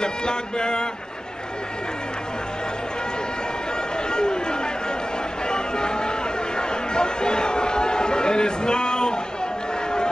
the flag bearer. It is now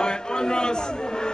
my honorous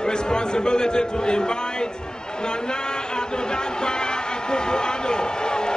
responsibility to invite Nana Addo Dankwa Akufo-Addo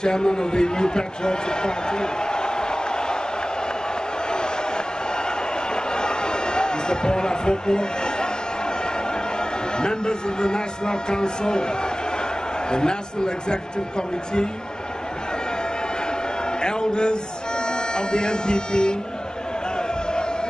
chairman of the New Patriotic Party, Mr. Paul Afoko, members of the National Council, the National Executive Committee, elders of the NPP,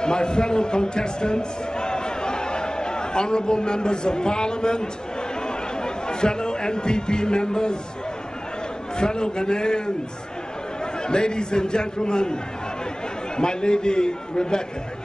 my fellow contestants, honorable members of parliament, fellow NPP members, fellow Ghanaians, ladies and gentlemen, my lady Rebecca.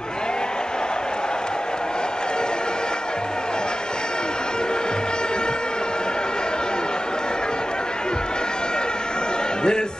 This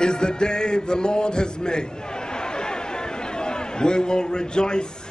is the day the Lord has made. We will rejoice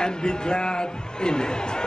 and be glad in it.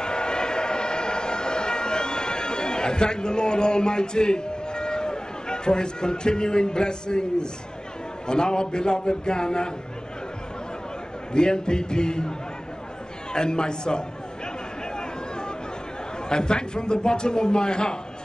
I thank the Lord Almighty for his continuing blessings on our beloved Ghana, the NPP, and myself. I thank from the bottom of my heart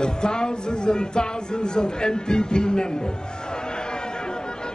the thousands and thousands of NPP members,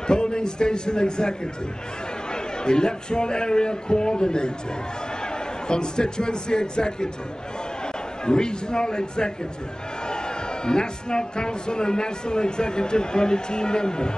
polling station executives, electoral area coordinators, constituency executives, regional executives, National Council and National Executive Committee members,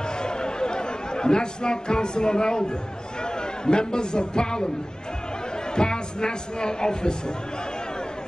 National Council of Elders, members of Parliament, past national officers,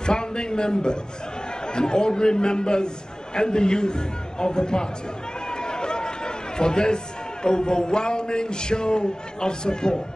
founding members, and ordinary members and the youth of the party. For this overwhelming show of support.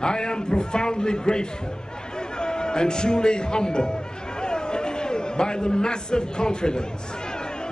I am profoundly grateful and truly humbled by the massive confidence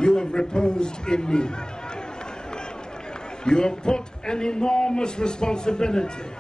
you have reposed in me. You have put an enormous responsibility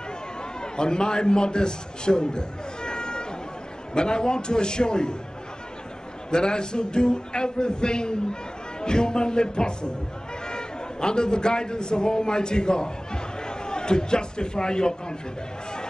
on my modest shoulders. But I want to assure you that I shall do everything humanly possible under the guidance of Almighty God to justify your confidence.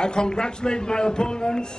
I congratulate my opponents,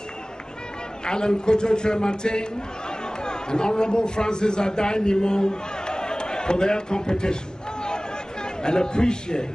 Alan Kyerematen and Honorable Francis Addai Nimoh, for their competition and appreciate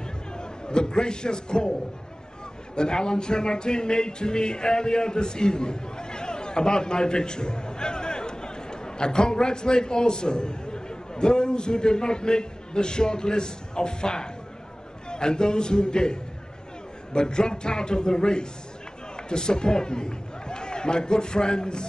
the gracious call that Alan Kyerematen made to me earlier this evening about my victory. I congratulate also those who did not make the short list of five and those who did but dropped out of the race to support me. My good friends,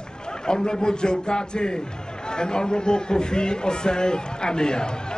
Honorable Joe Ghartey and Honorable Kofi Osei Ameyaw.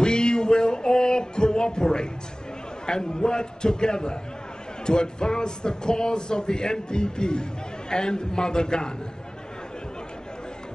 We will all cooperate and work together to advance the cause of the NPP and Mother Ghana.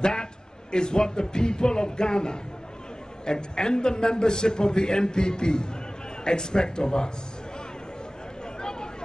That is what the people of Ghana and, and the membership of the NPP expect of us.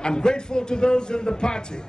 I'm grateful to those in the party,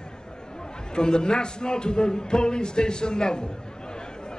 from the national to the polling station level,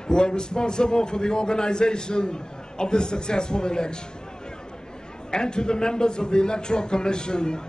who are responsible for the organization of this successful election, and to the members of the Electoral Commission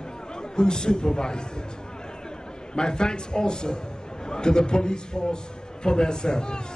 who supervised it. My thanks also to the police force for their service.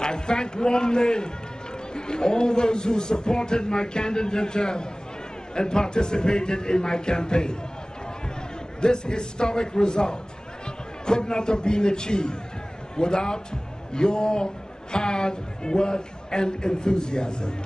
I thank warmly all those who supported my candidature and participated in my campaign. This historic result could not have been achieved without your hard work and enthusiasm.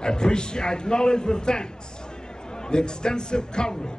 I appreciate, I acknowledge with thanks the extensive coverage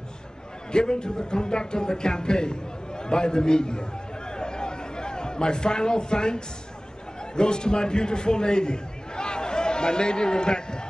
given to the conduct of the campaign by the media. My final thanks goes to my beautiful lady, my lady Rebecca.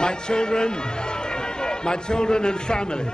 My children, my children and family,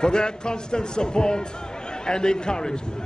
for their constant support and encouragement.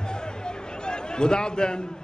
Without them,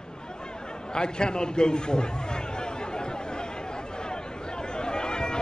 I cannot go forth.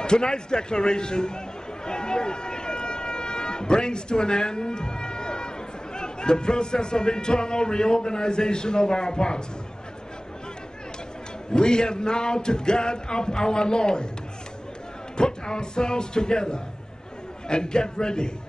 Tonight's declaration brings to an end the process of internal reorganization of our party. We have now to gird up our loins, put ourselves together, and get ready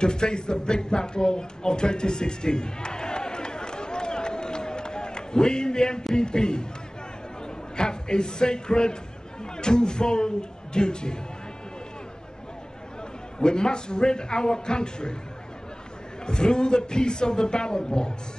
to face the big battle of 2016. We in the NPP have a sacred twofold duty. We must rid our country through the peace of the ballot box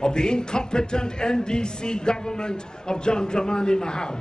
of the incompetent NDC government of John Dramani Mahama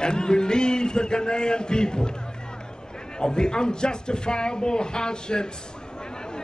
and relieve the Ghanaian people of the unjustifiable hardships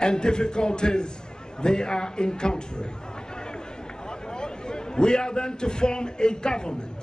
and difficulties they are encountering. We are then to form a government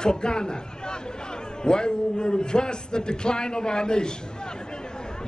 for Ghana where we will reverse the decline of our nation,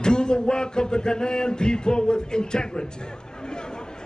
do the work of the Ghanaian people with integrity,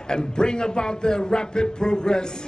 and bring about their rapid progress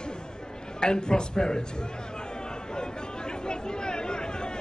and prosperity.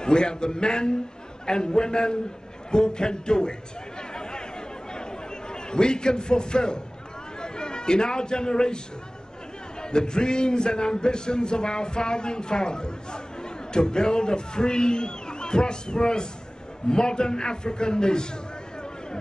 We have the men and women who can do it. We can fulfill in our generation the dreams and ambitions of our founding fathers to build a free, prosperous, modern African nation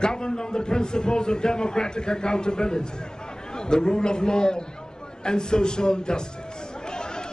governed on the principles of democratic accountability, the rule of law, and social justice.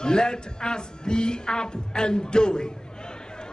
Let us be up and doing.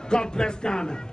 God bless Ghana.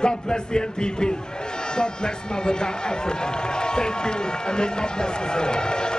God bless the NPP. God bless Mother Africa. Thank you, and may God bless us all.